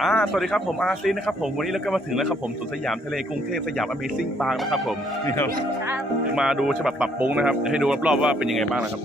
อ่าสวัสดีครับผมอาร์ซีนะครับผมวันนี้เราก็มาถึงแล้วครับผมสวนสยามทะเลกรุงเทพสยาม Amazing Park นะครับผมนี่ครับมาดูฉบับปรับปรุงนะครับให้ดูรอบๆว่าเป็นยังไงบ้างนะครับ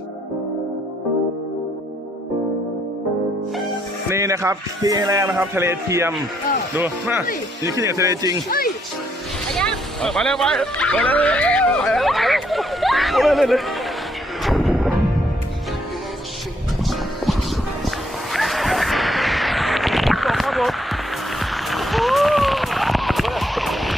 นี่นะครับที่แรกนะครับ ทะเลเทียมดูมานี่ขึ้นอย่างทะเลจริงเฮ้ยไปยังเออไปเลยไปไปเลยไปเลยไปเลยไปเลยเลยครับ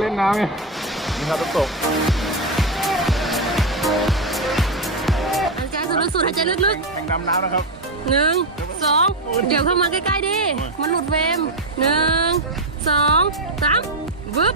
เล่นน้ำไงนี่ครับน้ำตกหายใจสุดๆหายใจลึกแข่งดำน้ำนะครับ ๆหนึ่งสองเดี๋ยวเข้ามาใกล้ๆดิ มันหลุดเฟรมหนึ่งสองสามวึบ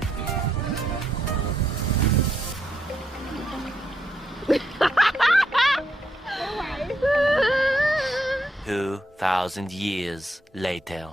2,000 years later.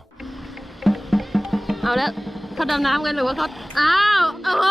เอาแล้ว เขาดำน้ำกันหรือว่าเขาอ้าวโอ้โห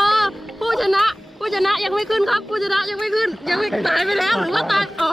ผู้ชนะ ผู้ชนะยังไม่ขึ้นครับ ผู้ชนะยังไม่ขึ้น ยังไม่ตายไปแล้วหรือว่าตายอ๋อ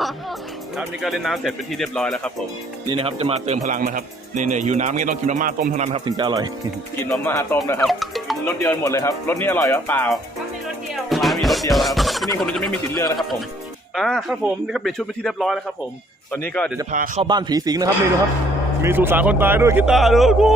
ครับนี่ก็เล่นน้ำเสร็จเป็นที่เรียบร้อยแล้วครับผมนี่นะครับจะมาเติมพลังนะครับนี่เนี่ยอยู่น้ำนี่ต้องกินมาม่าต้มเท่านั้นครับถึงจะอร่อย กินมาม่าต้มนะครับกินรสเดียวหมดเลยครับรสนี้อร่อยหรือเปล่ามีรสเดียวร้านมีรสเดียวนะครับที่นี่คนจะไม่มีสิทธิ์เลือกนะครับผมอ่าครับผมนี่ก็เปลี่ยนชุดเป็นที่เรียบร้อยแล้วครับผม ตอนนี้ก็เดี๋ยวจะพาเข้าบ้านผีสิงนะครับนี่ดูครับ มีสุสานคนตายด้วยกีตาร์ด้วยกลัว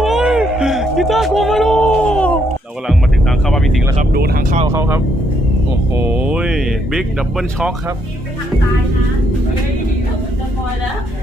กีตาร์กลัวไหมลูเรากำลังมาถึงทางเข้าบ้านผีสิงแล้วครับ ดูทางเข้าเขาครับ โอ้โหบิ๊กดับเบิลช็อคครับ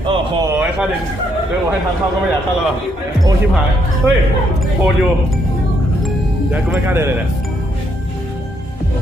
โอ้โหข้าเด็กเรื่องว่าให้ทางเข้าก็ไม่อยากเข้าแล้วโอ้ชิบหาย เฮ้ยโหดอยู่แจ็คก็ไม่กล้าเดินเลยเนี่ย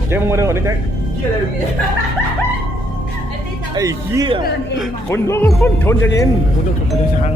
แจ็คมึงมาเดินก่อนดิแจ็คเฮียอะไรแบบนี้ไอ้เหี้ยคนคนคนชนใจเย็นคนต้องชนคนช้า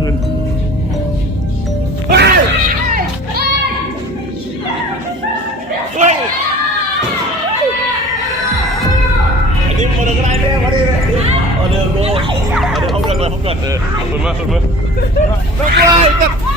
ดินเขาเดินมาเขาเดินเออขอบคุณมากขอบคุณมากนักไล่จัดไป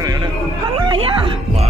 ไหนเนี่ยทางไหนอะขวา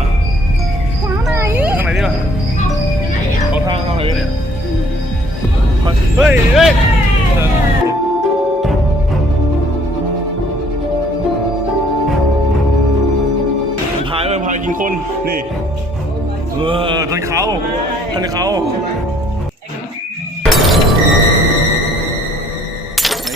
ทางไหนข้างไหนนี่วะเขาทางเข้าไหนเนี่ยมาเฮ้ยเฮ้ยมันพายมันพายกินคน นี่ เออทนเขาทนเขา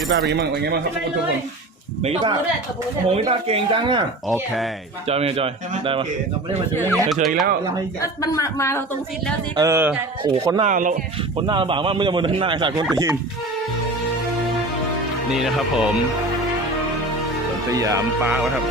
กีตาร์เป็นไงบ้างเป็นไงบ้างครับทุกคนทุกคนไหนกีตาร์โอ้โหกีตาร์เก่งจังอะ Okay. จอยเป็นไงจอยได้ปะเฉยๆอีกแล้วมันมามาเราตรงซิดแล้วซิดเออ โอ้โหคนหน้าเรา คนหน้าลำบากมากไม่จะมาข้างหน้าไอ้สัตว์คนตีน นี่นะครับผมสวนสยามปาร์คนะครับ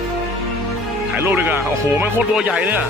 ถ่ายรูปดีกว่าโอ้โห มันโคตรตัวใหญ่เนี่ย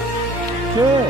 เออ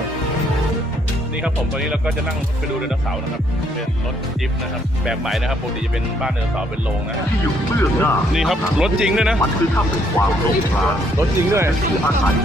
นี่ครับผมตอนนี้เราก็จะนั่งรถไปดูไดโนเสาร์นะครับ เป็นรถจิ๊ปนะครับ แบบใหม่นะครับปกติจะเป็นบ้านไดโนเสาร์เป็นโรงนะที่อยู่เบื้องหน้านี่ครับรถจริงด้วยนะมันคือถ้ำแห่งความโลภะรถจริงด้วยที่อาศัย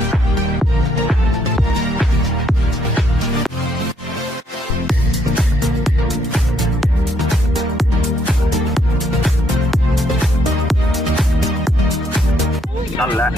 นั่นแหละ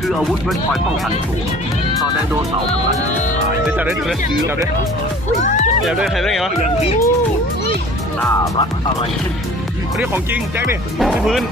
คืออาวุธไว้คอยป้องกันตัวตอนไดโนเสาร์มันได้จับได้จับได้จับได้จับได้ใครได้ไงวะน่ารักอะไรนอันนี้ของจริงแจ็คเนี่ยที่พื้น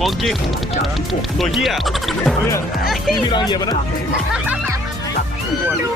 ของจริง ตัวเหี้ยเนี่ยที่เราเหยียบมันนะ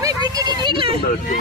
ไม่ไม่กิ๊กกิ๊กเลยเดินอยู่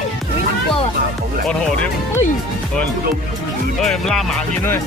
กลัวของแหลโคตรโหดเนี่ยเฮ้ยเอิญมลมทุ่งยืนเอ้ยล่าหมากินด้วย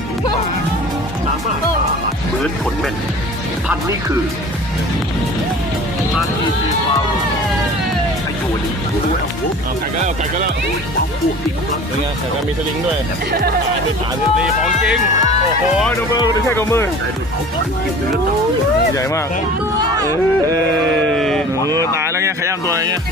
สามาเหมือนขนเป็น พันธุ์นี้คืออาร์ตีซีฟาวไอตัวนี้รู้แล้วโอ้เอาไก่ก็แล้วไก่ก็แล้วโหความพวกที่กำลังเป็นไงไก่ก็มีสลิงด้วยขาที่ขาที่นี่ของจริง โอ้โหดูมือดูแค่กับมือได้ด้วยเขาพันกินเนื้อต่อใหญ่มาก เออเออตายแล้วไงขย้ำตัวอะไรเงี้ย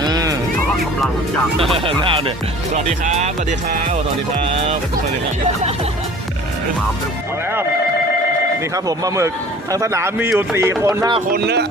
เออพละกำลังจาก หน้าเนี่ยสวัสดีครับ สวัสดีครับ สวัสดีครับ สวัสดีครับความเร็วเอาแล้ว นี่ครับผมปลาหมึกทางสนามมีอยู่สี่คนห้าคนเนอะ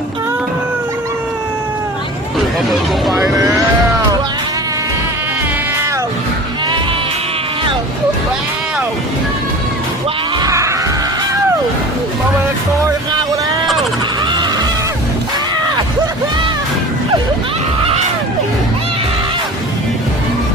ลาหมึกลงไปแล้วว้าวว้าวมาเบิกโกยข้าวแล้ว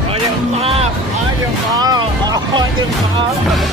อาอย่างมามาอย่างมามาอย่างมาก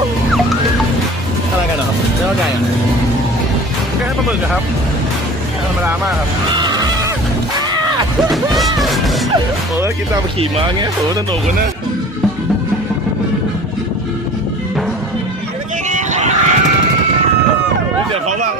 จะฆ่ากูแล้วเข้าใจอแค่ปลาหมึกอะครับธรรมดามากครับโอ้ยกินตามขี่ม้าเงี้ยโอ้สนุกกันนะเดี๋ยวเขาบ้าง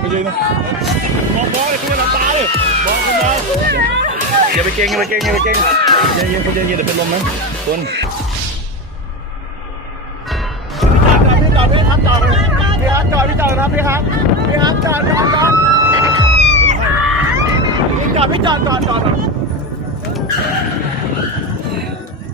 ไปยืนนะมองมองเลยคุณจะตาเลยมองคุณมองอย่าไปเก่งอย่าไปเก่งอย่าไปเก่งเย็นเย็นคนเย็นเย็นเดี๋ยวเป็นลมนะคน จอดพี่จอดพี่ครับจอดพี่ครับจอดพี่จอดครับพี่ครับพี่ครับจอดจอดจอดพี่จอดพี่จอดจอดจอด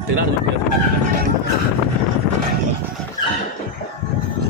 ถึงแล้วถึงแล้ว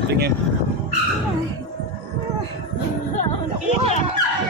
เป็นไง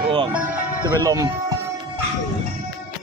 อ้วกจะเป็นลม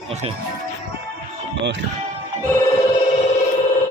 โอเคโอเค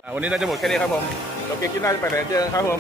อะวันนี้น่าจะหมดแค่นี้ครับผม เราเกมกินน่าจะไปไหนเจอครับผม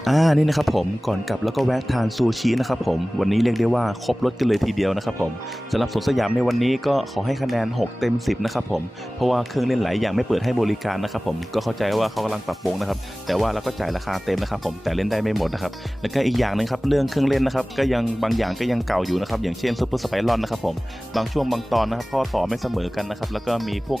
อ่านี่นะครับผมก่อนกลับแล้วก็แวะทานซูชินะครับผมวันนี้เรียกได้ว่าครบรถกันเลยทีเดียวนะครับผมสำหรับสวนสยามในวันนี้ก็ขอให้คะแนน 6 เต็ม 10 นะครับผมเพราะว่าเครื่องเล่นหลายอย่างไม่เปิดให้บริการนะครับผมก็เข้าใจว่าเขากำลังปรับปรุงนะครับแต่ว่าเราก็จ่ายราคาเต็มนะครับผมแต่เล่นได้ไม่หมดนะครับแล้วก็อีกอย่างหนึงครับเรื่องเครื่องเล่นนะครับก็ยังบางอย่างก็ยังเก่าอยู่นะครับอย่างเช่นซูเปอร์สไปรอนนะครับผมบางช่วงบางตอนนะครับข้อต่อไม่เสมอกันนะครับแล้วก็มีพวก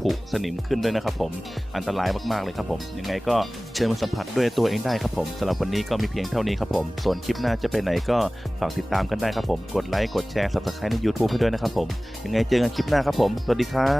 ผุสนิมขึ้นด้วยนะครับผมอันตรายมากๆเลยครับผมยังไงก็เชิญมาสัมผัสด้วยตัวเองได้ครับผมสำหรับวันนี้ก็มีเพียงเท่านี้ครับผม ส่วนคลิปหน้าจะไปไหนก็ฝากติดตามกันได้ครับผม กดไลค์กดแชร์ subscribe ใน YouTube ให้ด้วยนะครับผม ยังไงเจอกันคลิปหน้าครับผม สวัสดีครั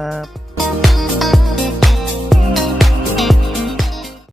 บ